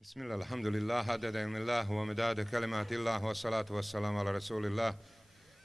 بسم الله الحمد لله عدد علم الله ومداد كلمات الله والصلاة والسلام على رسول الله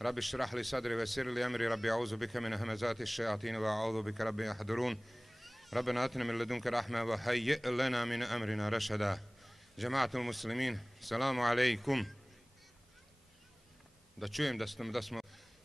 رب اشرح لي صدري ويسر لي أمري ربي أعوذ بك من همزات الشياطين وأعوذ بك ربي يحضرون ربنا آتنا من لدنك رحمة وهيئ لنا من أمرنا رشدا جماعة المسلمين السلام عليكم da čujem da, smo, da smo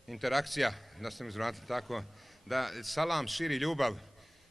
interakcija, da ste mi zvratili tako, da salam širi ljubav,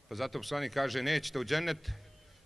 pa zato poslanik kaže nećete u džennet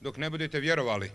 dok ne budete vjerovali.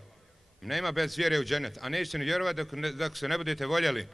Nema bez vjere u dženet, a nećete ni vjerovati dok, dok se ne budete voljeli.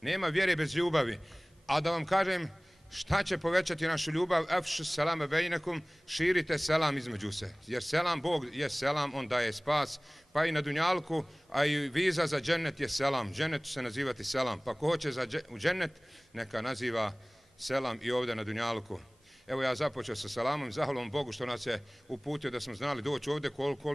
Nema vjere bez ljubavi. A da vam kažem šta će povećati našu ljubav, afšu selame bejnekum, širite selam između se. Jer selam, Bog je selam, on daje spas, pa i na Dunjalku, a i viza za džennet je selam. Džennet se nazivati selam, pa ko hoće za u džennet, neka naziva selam i ovdje na Dunjalku. Evo ja započeo sa selamom, zahvalom Bogu što nas je uputio da smo znali doći ovdje koliko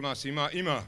nas ima, ima.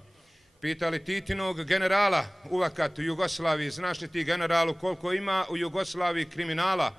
Pitali Titinog generala uvakat u Jugoslaviji, znaš li ti generalu koliko ima u Jugoslaviji kriminala?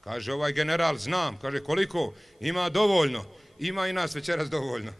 Kaže ovaj general, znam. Kaže koliko? Ima dovoljno. Ima i nas večeras dovoljno.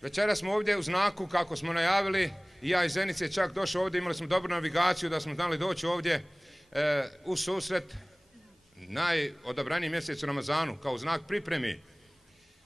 Večeras smo ovdje u znaku kako smo najavili i ja iz Zenice čak došao ovdje, imali smo dobru navigaciju da smo znali doći ovdje e, u susret najodabraniji mjesec u Ramazanu kao znak pripremi.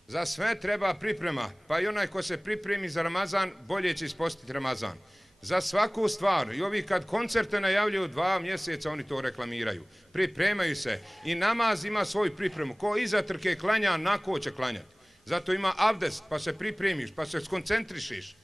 Za sve treba priprema, pa i onaj ko se pripremi za Ramazan, bolje će ispostiti Ramazan. Za svaku stvar, i ovi kad koncerte najavljuju dva mjeseca, oni to reklamiraju. Pripremaju se i namaz ima svoju pripremu. Ko iza trke klanja, na ko će klanjati. Zato ima abdest, pa se pripremiš, pa se skoncentrišiš.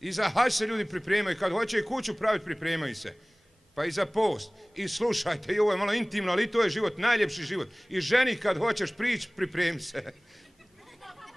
I za hač se ljudi pripremaju, kad hoće i kuću praviti, pripremaju se pa i za post. I slušajte, i ovo je malo intimno, ali to je život, najljepši život. I ženi kad hoćeš prići, pripremi se.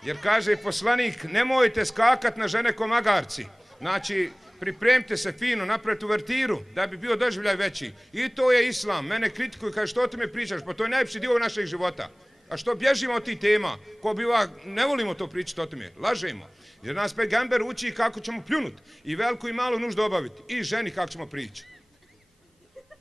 Jer kaže poslanik, nemojte skakat na žene ko magarci. Znači, pripremite se fino, napravite uvertiru, da bi bio doživljaj veći. I to je islam. Mene kritikuju, kaže, što ti me pričaš? Pa to je najljepši dio našeg života. A što bježimo od tih tema? Ko biva, ne volimo to pričati o tome. Lažemo. Jer nas Pegamber uči kako ćemo pljunuti. I veliku i malu nuždu obaviti. I ženi kako ćemo prići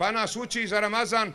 pa nas uči za Ramazan,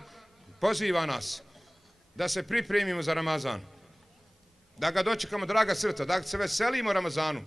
poziva nas da se pripremimo za Ramazan, da ga dočekamo draga srca, da se veselimo Ramazanu.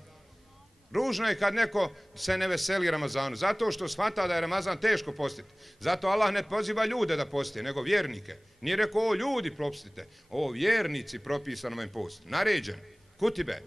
Ružno je kad neko se ne veseli Ramazanu, zato što shvata da je Ramazan teško postiti. Zato Allah ne poziva ljude da postije, nego vjernike. Nije rekao, o ljudi propustite, o vjernici propisano vam post. Naređen, kutibe.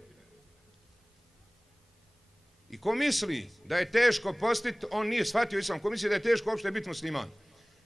I ko misli da je teško postiti, on nije shvatio islam. Ko misli da je teško uopšte biti musliman.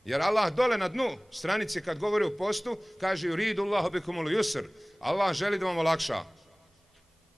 Jer Allah dole na dnu stranice kad govori o postu, kaže yuridu Allahu bikumul yusr. Allah želi da vam olakša.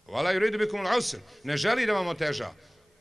Wala yuridu bikumul usr. Ne želi da vam oteža.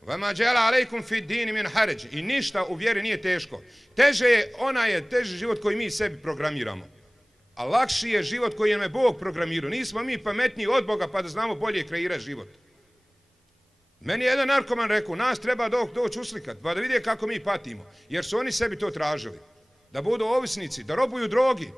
Vama džela alejkum fi dini min haraj. I ništa u vjeri nije teško. Teže je, ona je teži život koji mi sebi programiramo. A lakši je život koji nam je Bog programirao. Nismo mi pametniji od Boga pa da znamo bolje kreirati život. Meni je jedan narkoman rekao, nas treba doći uslikat, pa da vidje kako mi patimo. Jer su oni sebi to tražili da budu ovisnici, da robuju drogi,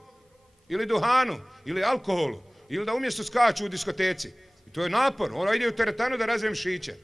ili duhanu, ili alkoholu, ili da umjesto skaču u diskoteci. I to je napor, ona ide u teretanu da razvijem šiće.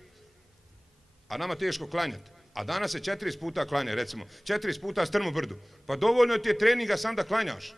A nama teško klanjati. A danas se četiri puta klanja, recimo, četiri puta strmu brdu. Pa dovoljno ti je treninga sam da klanjaš.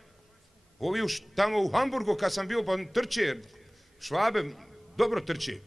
Ovi tamo u Hamburgu kad sam bio, pa trče, švabe dobro trče.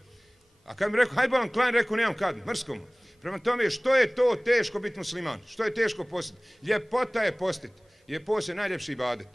A kad mi rekao, hajde vam klanj, rekao, nemam kad, mrskom. Prema tome, što je to teško biti musliman? Što je teško postiti? Ljepota je postiti. Je poslije najljepši ibadet.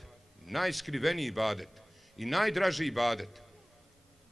Najskriveniji ibadet. I najdraži ibadet.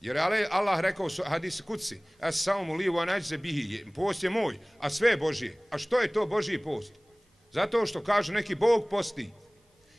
Jer Allah rekao u hadisi kuci, as saumu li wa najze bihi, post je moj, a sve je Božije. A što je to Božiji post? Zato što kažu neki Bog posti.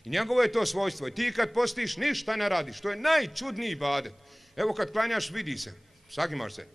I njegovo je to svojstvo. I ti kad postiš, ništa ne radiš. To je najčudniji ibadet. Evo kad klanjaš, vidi se. Sagimaš se.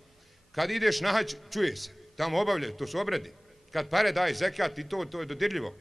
Kad ideš na hađ, čuje se. Tamo obavljaju, to su obredi. Kad pare daje zekat i to, to je dodirljivo.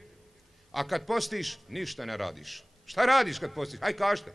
A kad postiš, ništa ne radiš. Šta radiš kad postiš? Aj kažete.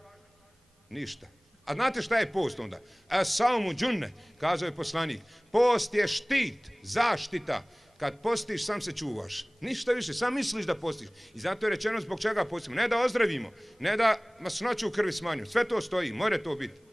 Ništa. A znate šta je post onda? A saumu džunne, kazao je poslanik. Post je štit, zaštita. Kad postiš, sam se čuvaš. Ništa više, sam misliš da postiš. I zato je rečeno zbog čega postimo. Ne da ozdravimo, ne da masnoću u krvi smanju. Sve to stoji, more to biti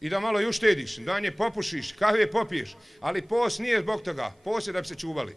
i da malo uštediš, da nje popušiš, kahve popiješ, ali post nije zbog toga, post je da bi se čuvali.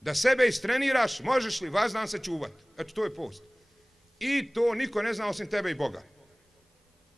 Da sebe istreniraš, možeš li vazdan se čuvati. Eto, to je post. I to niko ne zna osim tebe i Boga.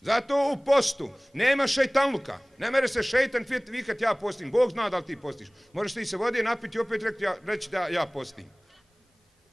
Zato u postu nema šeitanluka. Ne mere se šeitan vikat ja postim. Bog zna da li ti postiš. Možeš ti se vode napiti i opet reći da ja postim.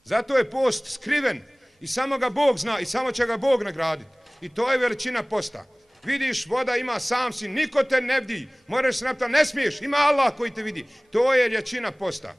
Zato je post skriven i samo ga Bog zna i samo će ga Bog nagraditi. I to je veličina posta. Vidiš, voda ima sam si, niko te ne vidi. Moraš se napita, ne smiješ, ima Allah koji te vidi. To je lječina posta.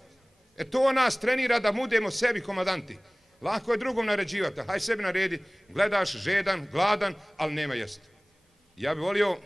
E to nas trenira da budemo sebi komadanti. Lako je drugom naređivati, haj sebi naredi, gledaš žedan, gladan, ali nema jest. Ja bi volio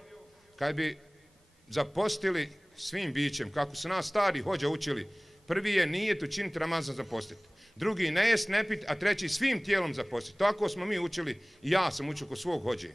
kad bi zapostili svim bićem, kako su nas stari hođa učili, prvi je nijet učiniti Ramazan zapostiti. Drugi ne jest, ne pit, a treći svim tijelom zapostiti. Tako smo mi učili i ja sam učio kod svog hođe.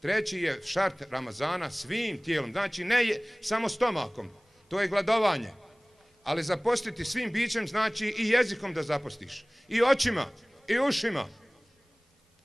Treći je šart Ramazana svim tijelom, znači ne je samo stomakom, to je gladovanje. Ali zapostiti svim bićem znači i jezikom da zapostiš, i očima, i ušima,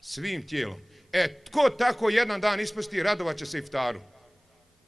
svim tijelom. E, tko tako jedan dan ispusti, radovat će se iftaru.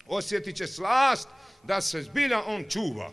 Osjetit će slast da se zbilja on čuva.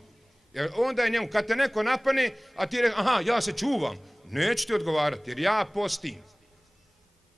Jer onda je njemu, kad te neko napane, a ti reći, aha, ja se čuvam, neću ti odgovarati, jer ja postim.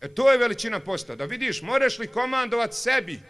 E, to je veličina posta. Da vidiš, moraš li komandovat sebi.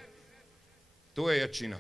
To je jačina.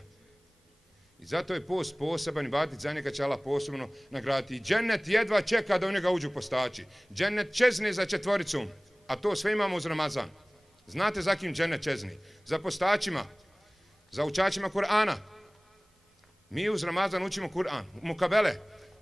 I zato je post poseban i batit za njega će Allah posebno nagraditi. I džennet jedva čeka da u njega uđu postači. Džennet čezne za četvoricu, a to sve imamo uz Ramazan. Znate za kim džennet čezni? Za postačima, za učačima Kur'ana. Mi uz Ramazan učimo Kur'an, mukabele.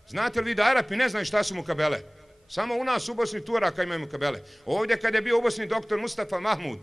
Znate li vi da Arapi ne znaju šta su mukabele? Samo u nas u Bosni Turaka imaju mukabele. Ovdje kad je bio u Bosni doktor Mustafa Mahmud,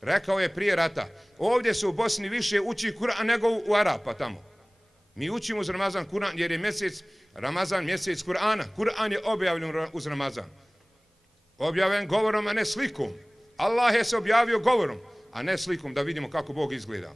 rekao je prije rata, ovdje se u Bosni više uči Kur'an nego u Arapa tamo. Mi učimo uz Ramazan Kur'an jer je mjesec, Ramazan mjesec Kur'ana. Kur'an je objavljen uz Ramazan. Objavljen govorom, a ne slikom. Allah je se objavio govorom, a ne slikom da vidimo kako Bog izgleda.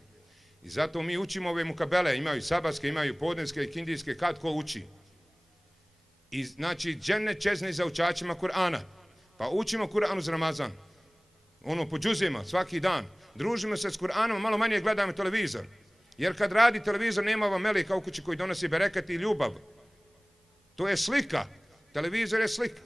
I zato mi učimo ove mukabele, imaju sabatske, imaju podneske kindijske, kad ko uči. I znači, džene čezni za učačima Kur'ana. Pa učimo Kur'an uz Ramazan. Ono, po džuzima, svaki dan. Družimo se s Kur'anom, malo manje gledamo televizor. Jer kad radi televizor, nema vam melika u kući koji donosi bereket i ljubav. To je slika. Televizor je slika.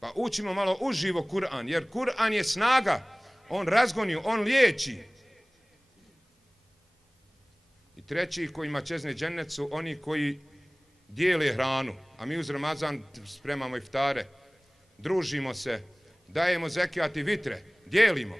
Pa učimo malo uživo Kur'an, jer Kur'an je snaga. On razgoni, on liječi. I treći kojima čezne džennet su oni koji dijele hranu. A mi uz Ramazan spremamo iftare, družimo se, dajemo zekijat i vitre, dijelimo.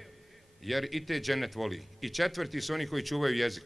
Jer i te džennet voli. I četvrti su oni koji čuvaju jezik.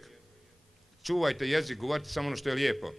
Čuvajte jezik, govorite samo ono što je lijepo.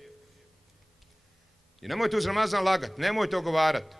I nemojte uz Ramazan lagat, nemojte ogovarati.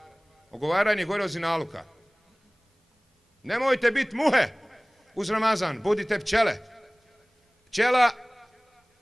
Ogovaranje gore od. Nemojte biti muhe uz Ramazan, budite pčele. Pčela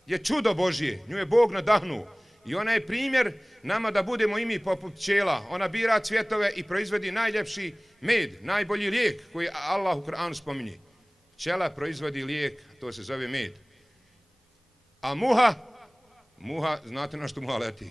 je čudo Božije, nju je Bog nadahnuo. I ona je primjer nama da budemo i mi poput pčela. Ona bira cvjetove i proizvodi najljepši med, najbolji lijek koji Allah u Koranu spominje. Pčela proizvodi lijek, to se zove med. A muha, muha, znate na što muha leti.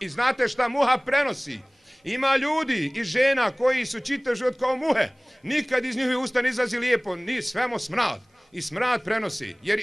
I znate šta muha prenosi? Ima ljudi i žena koji su čitav život kao muhe. Nikad iz njihovih usta ne izlazi lijepo, ni svemo smrad. I smrad prenosi, jer,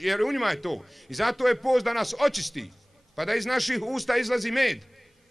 jer, u njima je to. I zato je post da nas očisti. Pa da iz naših usta izlazi med.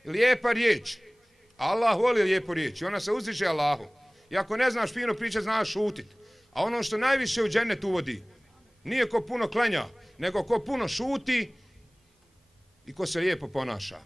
Lijepa riječ. Allah voli lijepu riječ i ona se uzdiže Allahu. I ako ne znaš fino pričat, znaš šutit. A ono što najviše u džennet uvodi, nije ko puno klanja, nego ko puno šuti i ko se lijepo ponaša.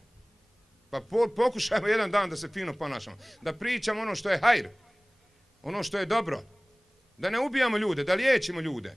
Pa pokušajmo jedan dan da se fino ponašamo. Da pričamo ono što je hajr. Ono što je dobro. Da ne ubijamo ljude, da liječimo ljude.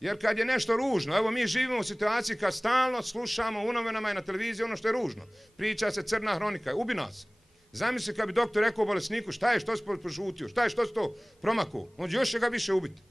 Jer kad je nešto ružno, evo mi živimo u situaciji kad stalno slušamo u novinama i na televiziji ono što je ružno. Priča se crna hronika, ubi nas. Zamisli kad bi doktor rekao bolesniku šta je što si požutio, šta je što si to promaku, on još će ga više ubiti.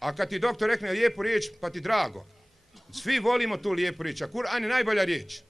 A kad ti doktor rekne lijepu riječ, pa ti drago. Svi volimo tu lijepu riječ, a Kur'an je najbolja riječ.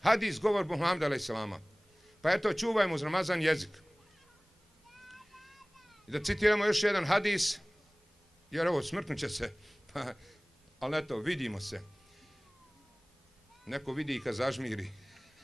Hadis, govor Muhammeda a.s. Pa eto, čuvajmo uz Ramazan jezik. I da citiramo još jedan hadis, jer ovo smrtnut će se, ali eto, vidimo se. Neko vidi i kad zažmiri.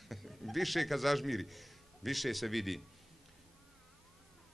više kad zažmiri, više se vidi.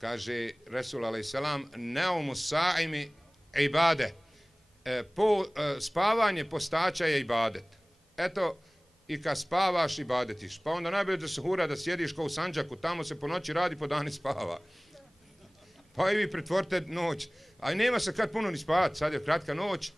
Kaže Resul a.s. Neumu sa'imi ibade. E, po, e, spavanje postača je ibadet. Eto, i kad spavaš i badetiš. Pa onda najbolje da se hura da sjediš kao u Sanđaku, tamo se po noći radi, po dani spava. Pa i vi pretvorite noć. A nema se kad puno ni spavati, sad je kratka noć.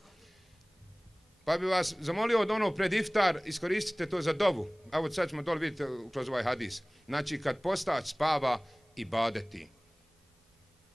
Pa bi vas zamolio od ono pred iftar, iskoristite to za dovu. Evo sad ćemo dole vidjeti kroz ovaj hadis. Znači kad postać spava i badeti.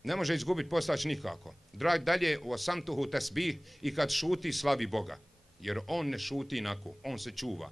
Ne može izgubiti postać nikako. Drag dalje u osamtuhu tesbih i kad šuti slavi Boga. Jer on ne šuti inako, on se čuva.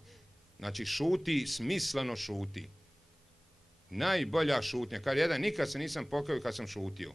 Znači šuti, smisleno šuti. Najbolja šutnja. Kad jedan, nikad se nisam pokajao kad sam šutio.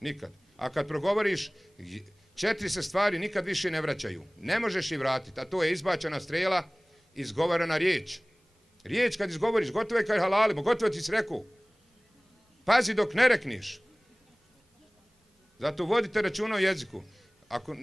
Nikad. A kad progovoriš, četiri se stvari nikad više ne vraćaju. Ne možeš i vratiti, a to je izbačena strela, izgovorena riječ. Riječ kad izgovoriš, gotovo je kad halalimo, gotovo ti si rekao. Pazi dok ne rekniš. Zato vodite računa o jeziku. Ako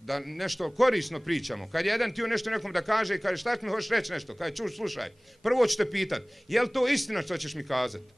da nešto korisno pričamo. Kad jedan ti nešto nekom da kaže i kaže šta mi hoćeš reći nešto, kaže čuš, slušaj, prvo ću te pitat, je li to istina što ćeš mi kazati?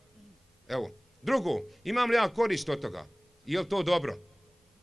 Evo. Drugo, imam li ja korist od toga? Je li to dobro?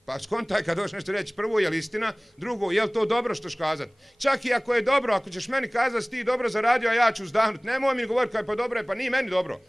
Pa skontaj kad dođeš nešto reći, prvo je li istina, drugo, je li to dobro što ćeš kazati? Čak i ako je dobro, ako ćeš meni kazati ti dobro zaradio, a ja ću zdahnut, nemoj mi govoriti kaj pa dobro je, pa nije meni dobro.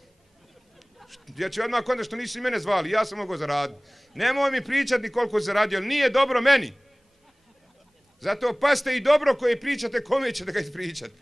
Ja ću odmah konta što nisi mene zvali, ja sam mogao zaraditi. Nemoj mi pričati koliko zaradio, nije dobro meni. Zato paste i dobro koje pričate, kome ćete ga ispričati.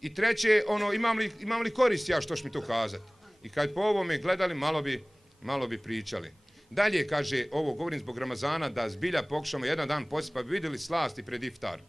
I treće, ono, imam li, imam li korist ja što mi to kazati? I kad po ovome gledali, malo bi, malo bi pričali. Dalje, kaže, ovo govorim zbog Ramazana, da zbilja pokušamo jedan dan pa bi vidjeli slasti pred iftar.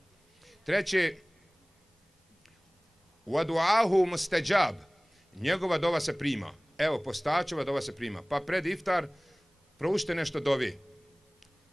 Treće, u aduahu musteđab, njegova dova se prima. Evo, postačeva dova se prima. Pa pred iftar, proučite nešto dovi.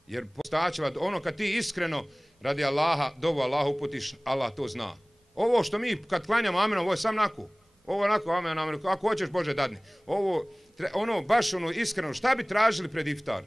Jer postačeva, ono kad ti iskreno radi Allaha, dovu Allaha uputiš, Allah to zna. Ovo što mi kad klanjamo amenom, ovo je sam naku. Ovo onako, amen, amen, ako hoćeš Bože dadni. Ovo, ono, baš ono, iskreno, šta bi tražili pred iftar?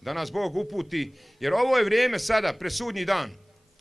Da nas Bog uputi, jer ovo je vrijeme sada, presudnji dan.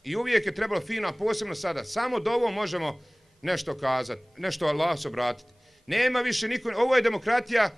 I uvijek je trebalo fino, posebno sada. Samo do ovo možemo nešto kazati, nešto Allah se obratiti. Nema više niko, ovo je demokratija,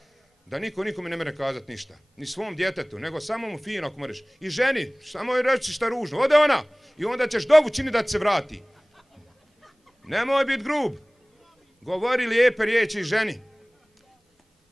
da niko nikome ne mere kazati ništa. Ni svom djetetu, nego samo mu fino ako moraš. I ženi, samo je reći šta ružno. Ode ona i onda ćeš dovu čini da se vrati. Nemoj biti grub. Govori lijepe riječi ženi.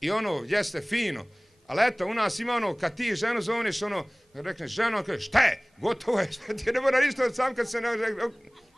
I ono, jeste fino. Ali eto, u nas ima ono, kad ti ženu zovniš, ono, rekneš ženo, kaže, šta je? Gotovo je, ti ne mora ništa, sam kad se ne,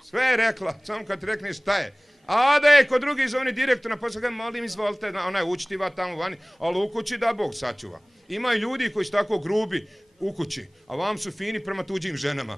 sve je rekla, sam kad rekneš šta je. A da je kod drugih zoni direktor na posao, molim izvolite, ona je učtiva tamo vani, ali u kući da Bog sačuva. Ima ljudi koji su tako grubi u kući, a vam su fini prema tuđim ženama.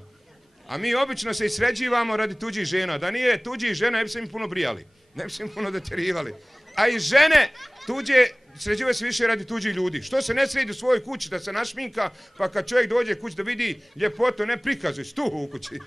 A mi obično se isređivamo radi tuđih žena. Da nije tuđih žena, ne bi se im puno brijali. Ne bi se im puno deterivali. A i žene tuđe sređiva se više radi tuđih ljudi. Što se ne sredi u svojoj kući da se našminka, pa kad čovjek dođe kući da vidi ljepotu, ne prikazuj, stuhu u kući.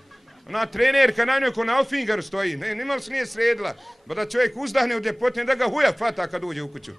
Ona trenerka na njoj ko na Alfingaru stoji, ne, nimalo se nije sredila. Pa da čovjek uzdahne u ljepotu, da ga huja fata kad uđe u kuću.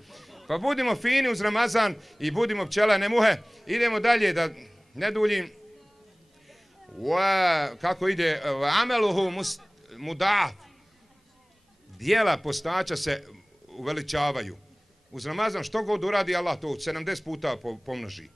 Pa budimo fini uz Ramazan i budimo pčelane muhe. Idemo dalje da ne duljim. kako ide? Ameluhu mudah. Dijela postača se uveličavaju. Uz Ramazan što god uradi Allah to 70 puta pomnoži.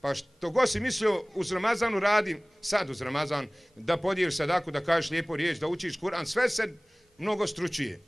Pa što god si mislio uz Ramazanu radi, sad uz Ramazan, da podiješ sadaku, da kažeš lijepo riječ, da učiš Kur'an, sve se mnogo stručije.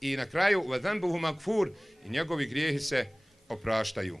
I na kraju, vazanbuhu makfur, i njegovi grijehi se opraštaju.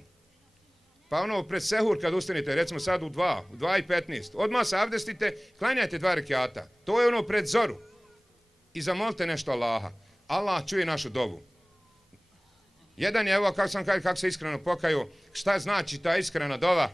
Pa ono, pred sehur kad ustanete, recimo sad u dva, u dva i petnest, odmah se avdestite, klanjajte dva rekiata. To je ono pred zoru. I zamolite nešto Allaha. Allah čuje našu dovu. Jedan je, evo kako sam kaj, kako se iskreno pokaju, šta znači ta iskrena dova,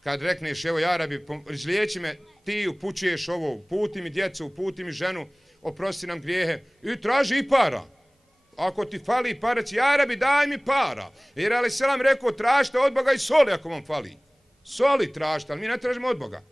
kad rekneš, evo Jarabi, izliječi me, ti upućuješ ovo, puti mi djecu, puti mi ženu, oprosti nam grijehe i traži i para. Ako ti fali parec, Jarabi, daj mi para. Jer ali selam rekao, tražite od Boga i soli ako vam fali. Soli tražite, ali mi ne tražimo od Boga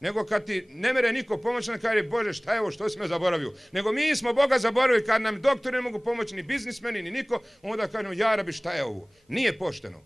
nego kad ti ne mere niko pomoći, onda kaže Bože šta je ovo, što si me zaboravio. Nego mi smo Boga zaboravili kad nam doktori ne mogu pomoći, ni biznismeni, ni niko, onda kažemo jarabi šta je ovo. Nije pošteno.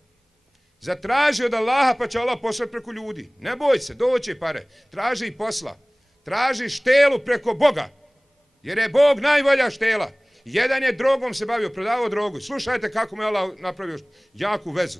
Zatraži od Allaha pa će Allah poslati preko ljudi. Ne boj se, doće pare. Traži i posla. Traži štelu preko Boga. Jer je Bog najvolja štela. Jedan je drogom se bavio, prodavao drogu. Slušajte kako mu je Allah napravio jaku vezu.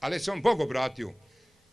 Ali se on Bog obratio.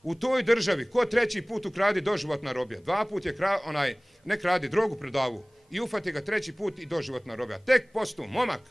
U toj državi, ko treći put ukradi doživotna robija, dva put je onaj, ne kradi, drogu predavu i ufati ga treći put i doživotna robija. Tek postu, momak.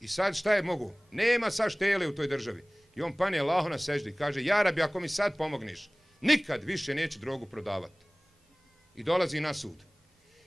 I sad šta je mogu? Nema sa štele u toj državi. I on pane Allaho na seždi. Kaže, Jarabi, ako mi sad pomogniš, nikad više neće drogu prodavati. I dolazi na sud.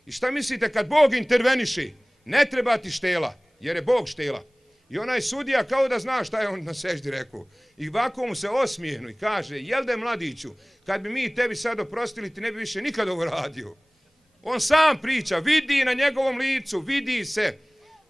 I šta mislite, kad Bog interveniši, ne treba ti štela, jer je Bog štela. I onaj sudija kao da zna šta je on na seždi rekao. I ovako mu se osmijenu i kaže, jel da je mladiću, kad bi mi tebi sad oprostili, ti ne bi više nikad ovo radio. On sam priča, vidi na njegovom licu, vidi se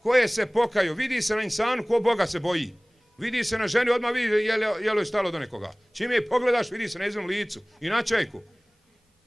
koje se pokaju, vidi se na insanu ko Boga se boji. Vidi se na ženi, odmah vidi je li je stalo do nekoga. Čim je pogledaš, vidi se na izvom licu i na čajku.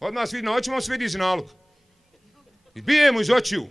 Odmah se vidi na očima, on se vidi iz nalog. I bije iz očiju.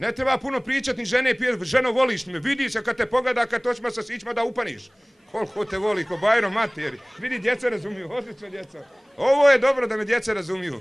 Ne treba puno pričati, ni žene pije, ženo voliš me, vidi se kad te pogleda, kad očima sa sićima da upaniš. Koliko te voli, ko bajro materi. Vidi, djeca razumiju, odlično djeca. Ovo je dobro da me djeca razumiju.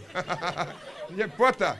Ljepota.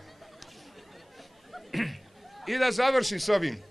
I da završim s ovim.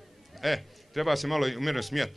E, treba se malo umjerno smijati.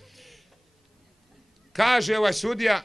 Kaže ovaj sudija,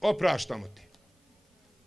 opraštamo ti.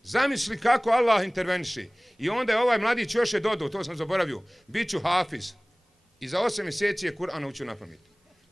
Zamisli kako Allah interveniši. I onda je ovaj mladić još je dodao, to sam zaboravio, bit ću hafiz. I za osam mjeseci je Kur'an naučio na pamet.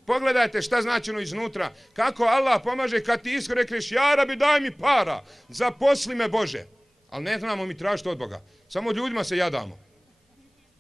Pogledajte šta znači ono iznutra. Kako Allah pomaže kad ti iskoro rekliš, ja rabi daj mi para, zaposli me Bože. Ali ne znamo mi tražiti od Boga. Samo ljudima se jadamo.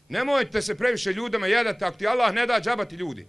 Nemojte se previše ljudima jadati ako ti Allah ne da džabati ljudi.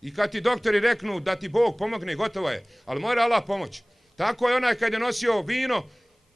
I kad ti doktori reknu da ti Bog pomogne, gotovo je. Ali mora Allah pomoć. Tako je onaj kad je nosio vino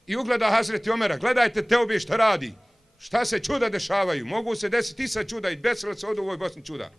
i ugleda Hazreti Omera. Gledajte te obje šta radi. Šta se čuda dešavaju. Mogu se desiti sa čuda i desilo se od u ovoj Bosni čuda.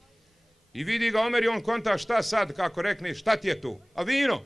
I vidi ga Omer i on konta šta sad, kako rekne, šta ti je tu? A vino,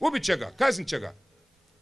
ubit će ga, kaznit će ga.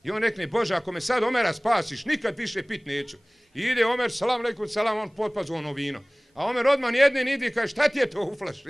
I on rekne, Bože, ako me sad Omera spasiš, nikad više pit neću. I ide Omer, salam alaikum, salam, on potpazu ono vino. A Omer odmah jedne ide i kaže, šta ti je to u flaši?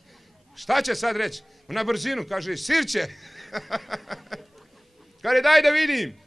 Šta će sad reći? Na brzinu, kaže, sirće. kaže, daj da vidim.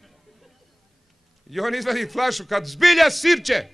I on izvadi flašu, kad zbilja sirće.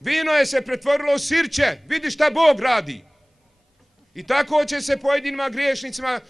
Vino je se pretvorilo u sirće. Vidi šta Bog radi. I tako će se pojedinima griješnicima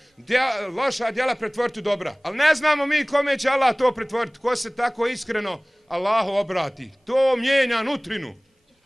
loša djela pretvoriti dobra. Ali ne znamo mi kome će Allah to pretvoriti. Ko se tako iskreno Allahu obrati. To mijenja nutrinu.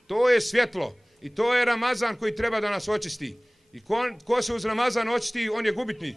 To je svjetlo. I to je Ramazan koji treba da nas očisti. I ko, se uz Ramazan očisti, on je gubitnik.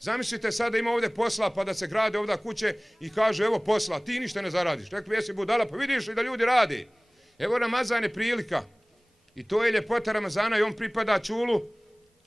Zamislite sada ima ovdje posla pa da se grade ovdje kuće i kaže evo posla, ti ništa ne zaradiš. Rekli jesi budala, pa vidiš li da ljudi rade. Evo Ramazan je prilika. I to je ljepota Ramazana i on pripada čulu.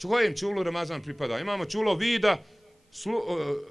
Kojem čulu Ramazan pripada? Imamo čulo vida, e,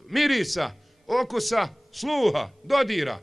mirisa, okusa, sluha, dodira.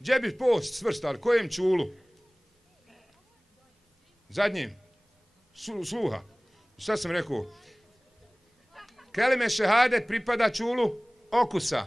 Gdje bi post svrstali? Kojem čulu? Zadnjim. Sluha. Šta sam rekao? Kelime šehadet pripada čulu okusa.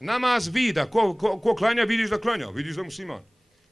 Namaz vida. Ko, ko, klanja, vidiš da klanja. Vidiš da musliman.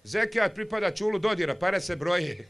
Zekijat pripada čulu dodira. Pare se broje.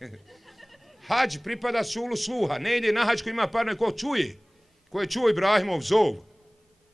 Hađ pripada čulu sluha. Ne ide na hađ koji ima par ko čuje. Ko je čuo Ibrahimov zov.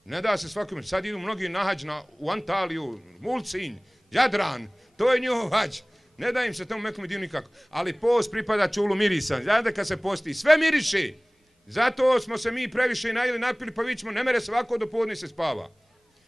Ne da se svakom. Sad idu mnogi na hađ na, u Antaliju, Mulcinj, Jadran. To je njihov hađ. Ne da im se tomu nekom divno nikako. Ali post pripada čulu mirisa. Znate kad se posti. Sve miriše. Zato smo se mi previše najeli napili pa vidimo ne mere svako do podne se spava.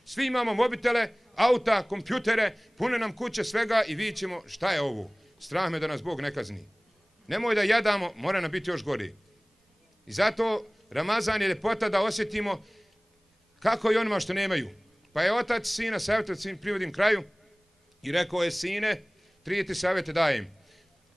Svi imamo mobitele, auta, kompjutere, pune nam kuće svega i vidjet ćemo šta je ovo. Strah me da nas Bog ne kazni. Nemoj da jadamo, mora nam biti još gori. I zato Ramazan je ljepota da osjetimo kako i onima što nemaju. Pa je otac sina savjetao, sin privodim kraju i rekao je sine, tri ti savjete dajem.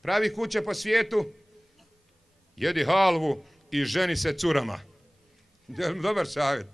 Pravi kuće po svijetu, jedi halvu i ženi se curama. Dobar savjet.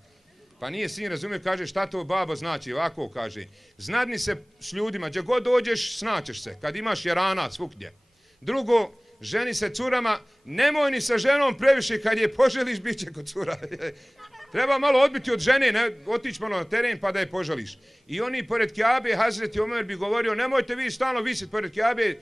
Pa nije sin razumio, kaže šta to babo znači, ovako kaže. Znadni se s ljudima, gdje god dođeš, snaćeš se, kad imaš jerana svugdje. Drugo, ženi se curama, nemoj ni sa ženom previše, kad je poželiš, bit će kod cura. Treba malo odbiti od žene, ne, otići malo na teren pa da je poželiš. I oni pored Kjabe, Hazreti Omer bi govorio, nemojte vi stalno visiti pored Kjabe,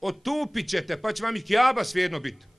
otupit ćete, pa će vam i Kjaba svejedno biti.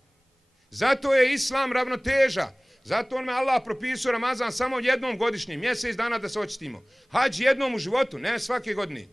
Zato je Islam ravnoteža. Zato on me Allah propisao Ramazan samo jednom godišnji, mjesec dana da se očistimo. Hađ jednom u životu, ne svake godine.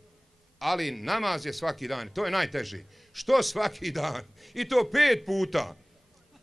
Ali namaz je svaki dan, to je najteži. Što svaki dan? I to pet puta.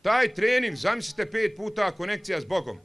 Taj trening, zamislite pet puta konekcija s Bogom.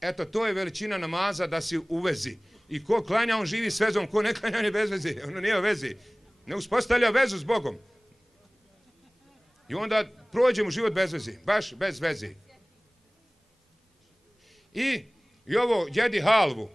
Eto, to je veličina namaza da si u vezi. I ko klanja, on živi s vezom, ko ne klanja, on je bez veze. Ono nije u vezi. Ne uspostavlja vezu s Bogom. I onda prođemo život bez veze. Baš bez veze. I I ovo, jedi halvu.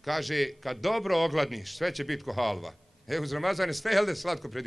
Kaže, kad dobro ogladniš, sve će biti ko halva. E, uz Ramazan je sve jelde slatko pred.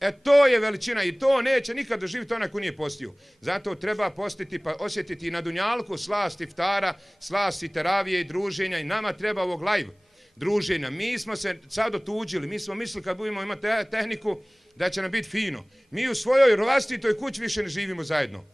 E to je veličina i to neće nikad doživjeti onaj ko nije postio. Zato treba postiti pa osjetiti na dunjalku slast iftara, slast teravije i druženja i nama treba ovog live druženja. Mi smo se sad otuđili, mi smo mislili kad budemo imati tehniku da će nam biti fino. Mi u svojoj vlastitoj kući više ne živimo zajedno.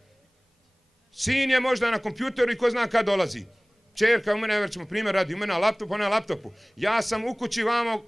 Sin je možda na kompjuteru i ko zna kad dolazi. Čerka u mene, evo ćemo primjer radi, u mene na laptopu, ona na laptopu. Ja sam u kući vamo,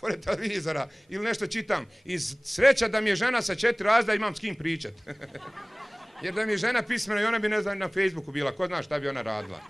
pored televizora, ili nešto čitam. I sreća da mi je žena sa četiri razda, imam s kim pričat. Jer da mi je žena pismena i ona bi, ne znam, na Facebooku bila, ko zna šta bi ona radila.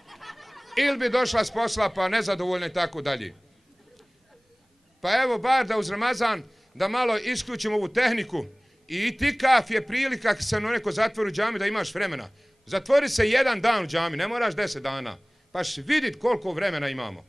Ili bi došla s posla, pa nezadovoljna i tako dalje. Pa evo, bar da uz Ramazan, da malo isključimo ovu tehniku. I tikaf je prilika, ako se neko zatvori u džami, da imaš vremena. Zatvori se jedan dan u džami, ne moraš deset dana. Pa vidit koliko vremena imamo.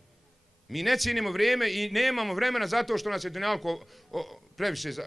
Mi ne cijenimo vrijeme i nemamo vremena zato što nas je dunjalko previše... Za...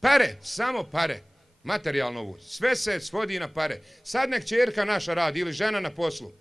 Pare, samo pare. Materijalno ovo. Sve se svodi na pare. Sad nek čerka naša radi ili žena na poslu.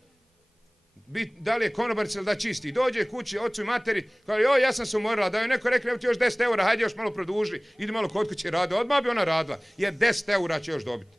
Da li je konobarica ili da čisti. Dođe kući, ocu i materi, kaže, joj, ja sam se umorila, da joj neko rekne, evo ti još 10 eura, hajde još malo produži, idi malo kod kuće radi. Odmah bi ona radila, jer 10 eura će još dobiti.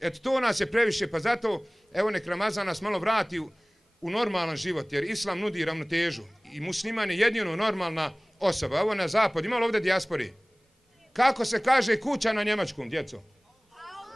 Eto, to nas je previše, pa zato, evo nek Ramazan nas malo vrati u, u normalan život, jer Islam nudi ravnotežu i musliman je jedino normalna osoba. Ovo na zapad, imalo ovdje dijaspori. Kako se kaže kuća na njemačkom, djeco?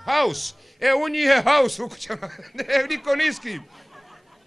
House. E, u njih je house u kućama. ne, niko niski.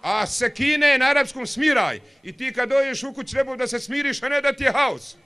A sekine je na arapskom smiraj. I ti kad doješ u kuć treba da se smiriš, a ne da ti je house.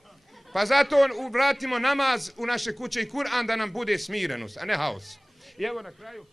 Pa zato vratimo namaz u naše kuće i Kur'an da nam bude smirenost, a ne house. I evo na kraju,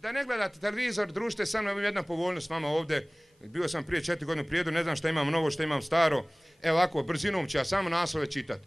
da ne, gledate televizor, družite sa mnom, jedna povoljnost vama ovdje. Bio sam prije četiri godine prijedu, ne znam šta imam novo, šta imam staro. Evo ovako, brzinom ću ja samo naslove čitati.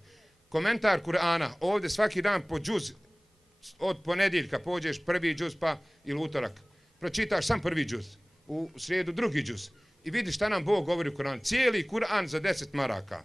Komentar Kur'ana, ovdje svaki dan po džuz, od ponedjeljka pođeš prvi džuz pa ili utorak. Pročitaš sam prvi džuz, u srijedu drugi džuz. I vidiš šta nam Bog govori u Kur'anu. Cijeli Kur'an za deset maraka.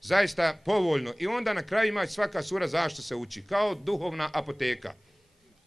Zaista povoljno. I onda na kraju ima svaka sura zašto se uči. Kao duhovna apoteka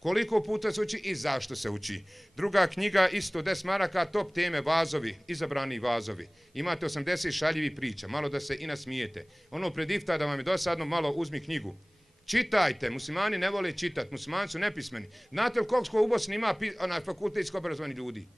koliko puta se uči i zašto se uči. Druga knjiga, isto des maraka, top teme, vazovi, izabrani vazovi. Imate 80 šaljivi priča, malo da se i nasmijete. Ono predifta da vam je dosadno, malo uzmi knjigu. Čitajte, muslimani ne vole čitati, muslimani su nepismeni. Znate li koliko u Bosni ima na fakultetsko obrazovani ljudi?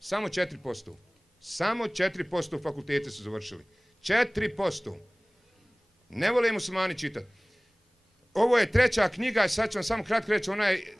Samo 4%. Samo 4% fakultete su završili. 4%. Ne vole muslimani čitati. Ovo je treća knjiga, sad ću vam samo kratko reći, ona je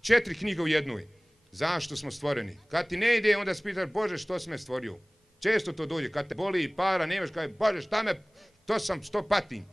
četiri knjige u jednoj. Zašto smo stvoreni? Kad ti ne ide, onda se Bože, što si me stvorio? Često to dođe, kad te boli i para, nemaš, kaj, Bože, šta me, to sam, što patim.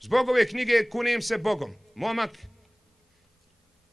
Zbog ove knjige kunem se Bogom. Momak,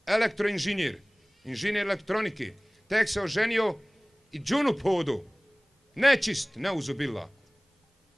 elektroinženjer, inženjer elektronike, tek se oženio i džunu podu. Nečist, neuzubila.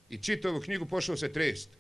I čitao ovu knjigu, pošao se trest.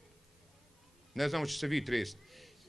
Ne znamo će se vi trest.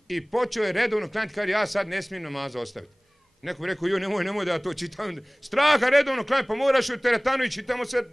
I počeo je redovno klanjati, kad ja sad ne smijem namaza ostaviti. Neko bi rekao, joj, nemoj, nemoj da ja to čitam. Straha redovno klanj, pa moraš u teretanu i tamo se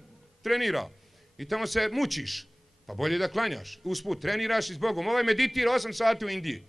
trenira. I tamo se mučiš. Pa bolje da klanjaš. Usput, treniraš i s Bogom. Ovaj meditira 8 sati u Indiji.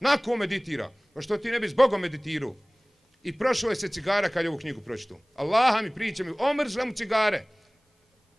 Nako meditira? Pa što ti ne bi s Bogom meditirao? I prošao je se cigara kad je ovu knjigu pročitao. Allaha mi priča mi, omrzla mu cigare.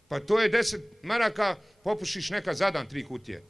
Pa to je deset maraka, popušiš neka zadan tri kutije.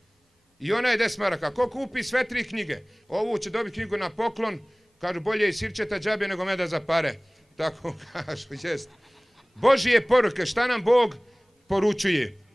I ona je deset maraka. Ko kupi sve tri knjige? Ovu će dobiti knjigu na poklon, Kažu, bolje i sirčeta džabe nego meda za pare. Tako kažu, jest. Božije poruke, šta nam Bog poručuje?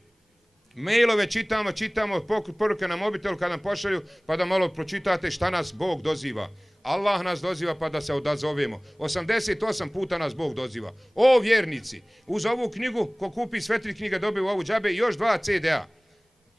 Mailove čitamo, čitamo poruke na mobitel kad nam pošalju, pa da malo pročitate šta nas Bog doziva. Allah nas doziva pa da se odazovemo. 88 puta nas Bog doziva. O vjernici, uz ovu knjigu, ko kupi sve tri knjige dobije u ovu džabe i još dva CD-a.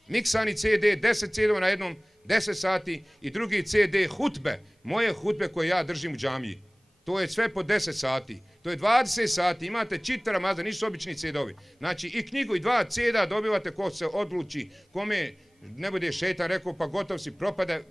Miksani CD, 10 CD na jednom 10 sati i drugi CD hutbe, moje hutbe koje ja držim u džamiji. To je sve po 10 sati. To je 20 sati, imate čitara maza, nisu obični CD-ovi. Znači i knjigu i dva CD dobivate ko se odluči, kome ne bude šetan rekao pa gotov si propade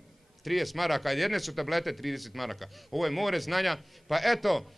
30 maraka, jedne su tablete 30 maraka. Ovo je more znanja, pa eto,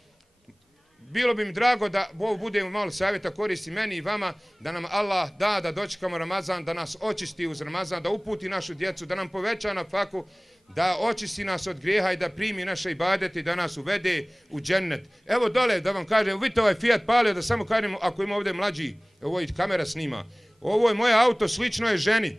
bilo bi mi drago da Bog bude malo savjeta koristi meni i vama, da nam Allah da da dočekamo Ramazan, da nas očisti uz Ramazan, da uputi našu djecu, da nam poveća na faku, da očisti nas od grijeha i da primi naše ibadete i da nas uvede u džennet. Evo dole da vam kažem, vidite ovaj Fiat Palio, da samo kažem ako ima ovdje mlađi, ovo i kamera snima. Ovo je moje auto, slično je ženi.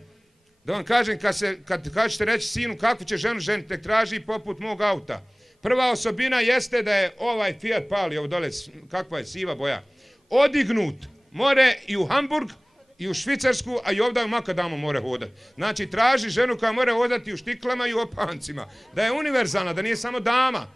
Da vam kažem, kad, se, kad, kad ćete reći sinu kakvu će ženu ženiti, tek traži poput mog auta. Prva osobina jeste da je ovaj Fiat Palio, ovo dole, kakva je siva boja, odignut, more i u Hamburg, i u Švicarsku, a i ovdje u Makadamu more hodati. Znači, traži ženu koja mora hodati u štiklama i u opancima. Da je univerzalna, da nije samo dama.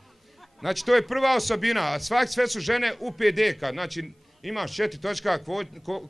Znači, to je prva osobina, a svak sve su žene u PDK. Znači, imaš četiri točka,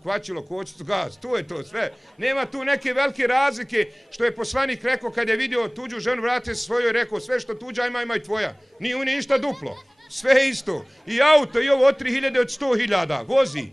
kvačilo, kočicu, gaz. To je to sve. Nema tu neke velike razlike što je poslanik rekao kad je vidio tuđu ženu, vratite se svojoj, rekao sve što tuđa ima, ima i tvoja. Nije u ništa duplo. Sve isto. I auto, i ovo od 3000 od 100.000. Vozi.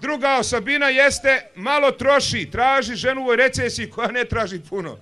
Druga osobina jeste malo troši, traži ženu u recesiji koja ne traži puno.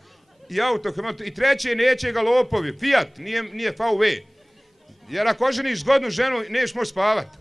I auto, i treće neće ga lopovi, Fiat, nije, nije VW. Jer ako ženiš zgodnu ženu, neš moći spavati.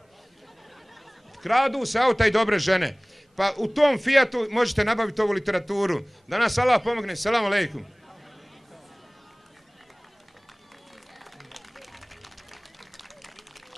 Kradu se auta i dobre žene. Pa u tom Fiatu možete nabaviti ovu literaturu. Da nas Allah pomogne. Salam alaikum.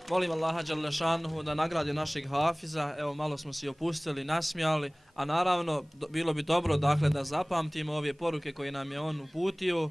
Molim Allaha Đalešanuhu da nagradi našeg hafiza, evo malo smo si opustili, nasmijali, a naravno bilo bi dobro dakle da zapamtimo ove poruke koje nam je on uputio,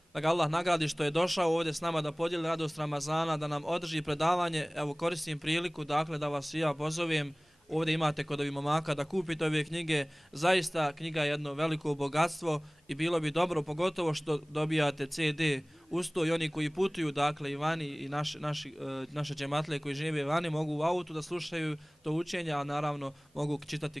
da ga Allah nagradi što je došao ovdje s nama da podijeli radost Ramazana, da nam održi predavanje, evo koristim priliku dakle da vas i ja pozovem, ovdje imate kod ovih momaka da kupite ove knjige, zaista knjiga je jedno veliko bogatstvo i bilo bi dobro pogotovo što dobijate CD usto i oni koji putuju, dakle i vani i naš, naši, e, naše džematle koji žive vani mogu u autu da slušaju to učenje, a naravno mogu čitati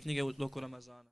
knjige u doku Ramazana.